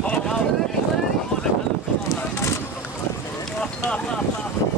Ha ha ha.